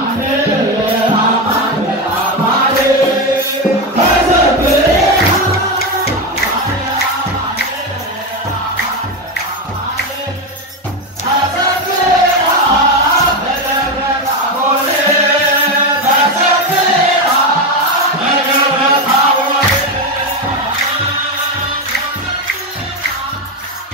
Amen.